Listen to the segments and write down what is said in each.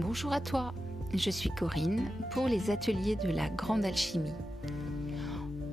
Bonjour à toi, je suis Corinne pour les ateliers de la Grande Alchimie.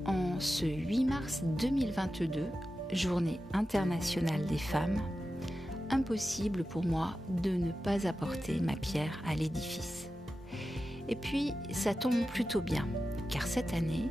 En ce 8 mars 2022, journée internationale des femmes, impossible pour moi de ne pas apporter ma pierre à l'édifice. Et puis, ça tombe plutôt bien, car cette année,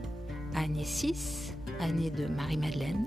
année 6, année de Marie-Madeleine,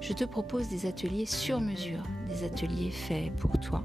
je te propose des ateliers sur mesure, des ateliers faits pour toi,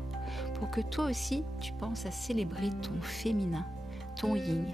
pour que toi aussi tu penses à célébrer ton féminin, ton yin,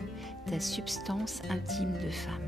ta substance intime de femme.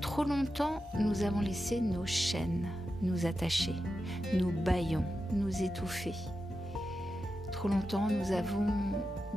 Trop longtemps, nous avons laissé nos chaînes nous attacher, nos baillons nous étouffer. Trop longtemps, nous avons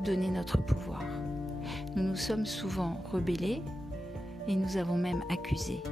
donné notre pouvoir. Nous nous sommes souvent rebellés et nous avons même accusé.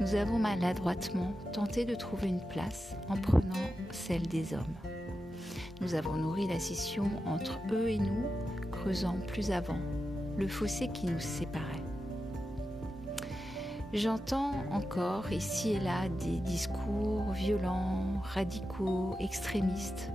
Nous avons maladroitement tenté de trouver une place en prenant celle des hommes. Nous avons nourri la scission entre eux et nous, creusant plus avant le fossé qui nous séparait. J'entends encore ici et là des discours violents, radicaux, extrémistes.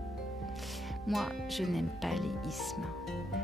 Moi, je n'aime pas les ismes.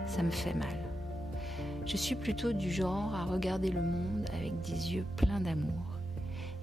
Ça me fait mal. Je suis plutôt du genre à regarder le monde avec des yeux pleins d'amour.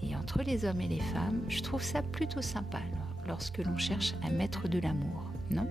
Et entre les hommes et les femmes, je trouve ça plutôt sympa lorsque l'on cherche à mettre de l'amour, non?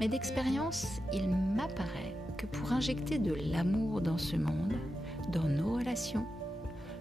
Mais d'expérience, il m'apparaît que pour injecter de l'amour dans ce monde, dans nos relations,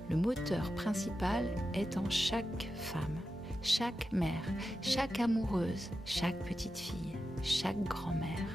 le moteur principal est en chaque femme, chaque mère, chaque amoureuse, chaque petite fille, chaque grand-mère.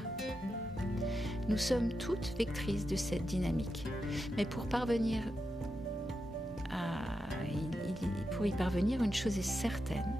Nous sommes toutes vectrices de cette dynamique, mais pour parvenir pour y parvenir, une chose est certaine,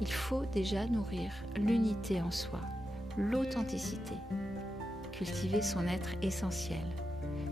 il faut déjà nourrir l'unité en soi, l'authenticité, cultiver son être essentiel,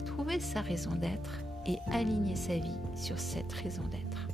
trouver sa raison d'être et aligner sa vie sur cette raison d'être.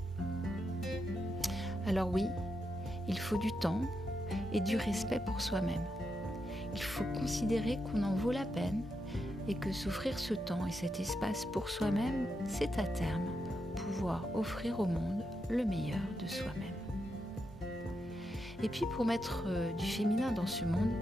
Alors oui, il faut du temps et du respect pour soi-même. Il faut considérer qu'on en vaut la peine et que s'offrir ce temps et cet espace pour soi-même, c'est à terme offrir au monde le meilleur de soi-même. Et puis pour mettre euh, du féminin dans ce monde,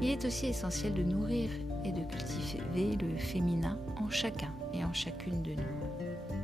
il est aussi essentiel de nourrir et de cultiver le féminin en chacun et en chacune de nous.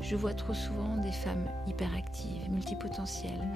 Je vois trop souvent des femmes hyperactives, multipotentielles,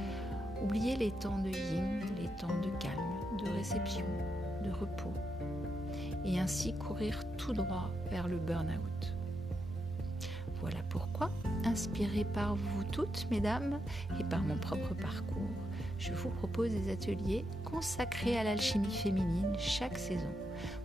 oublier les temps de yin, les temps de calme, de réception, de repos, et ainsi courir tout droit vers le burn-out. Voilà pourquoi, inspiré par vous toutes, mesdames, et par mon propre parcours, je vous propose des ateliers consacrés à l'alchimie féminine chaque saison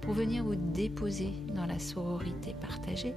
pour venir vous déposer dans la sororité partagée,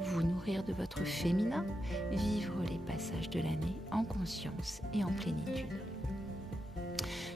vous nourrir de votre féminin, vivre les passages de l'année en conscience et en plénitude.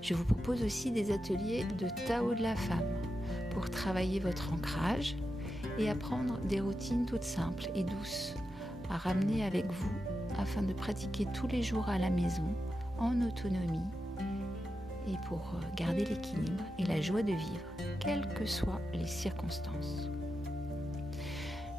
Je vous propose aussi des ateliers de Tao de la femme pour travailler votre ancrage, et apprendre des routines toutes simples et douces à ramener avec vous afin de pratiquer tous les jours à la maison en autonomie et pour garder l'équilibre et la joie de vivre, quelles que soient les circonstances.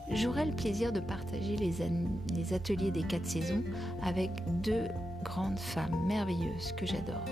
J'aurai le plaisir de partager les, ateliers des quatre saisons avec deux grandes femmes merveilleuses que j'adore,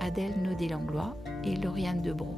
Adèle Naudet-Langlois et Lauriane Debro.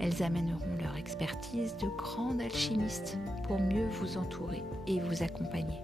Elles amèneront leur expertise de grandes alchimistes pour mieux vous entourer et vous accompagner.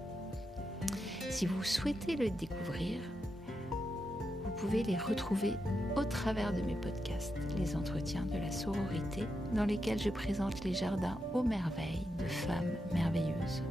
Si vous souhaitez le découvrir, vous pouvez les retrouver au travers de mes podcasts, les entretiens de la sororité, dans lesquels je présente les jardins aux merveilles de femmes merveilleuses.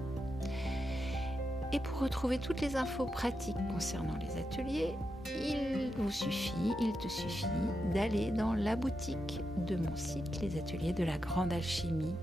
Et pour retrouver toutes les infos pratiques concernant les ateliers, il vous suffit, il te suffit d'aller dans la boutique de mon site, les ateliers de la grande alchimie.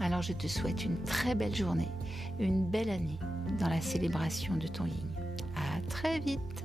Alors je te souhaite une très belle journée, une belle année dans la célébration de ton yin. À très vite